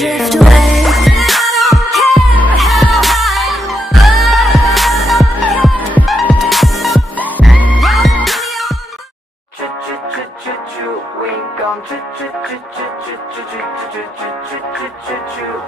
drift away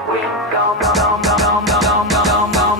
Wink on, on, on, on, on, on, on, on, on.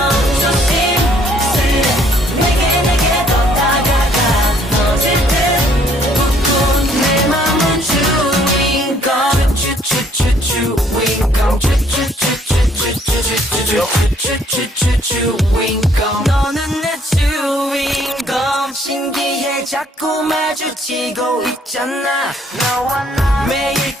주주주주주주주윙검 너는 내 주인공 신기해 자꾸 마주치고 있잖아. 너와 나. 매일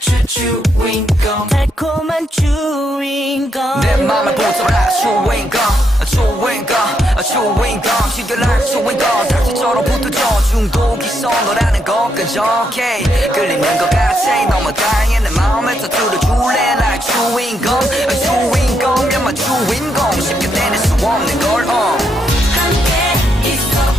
쭈쭈잉검 달콤한 쭈잉검 내 맘에 보살아 쭈잉검 쭈잉검 쭈잉검 시들한 쭈잉검 닥치처럼 붙어져 중독이 선호라는 것 그저 오케이 끌리는 것 같아 너무 당해 내 마음에 터뜨려 줄래 날 쭈잉검 쭈잉검 연마 쭈잉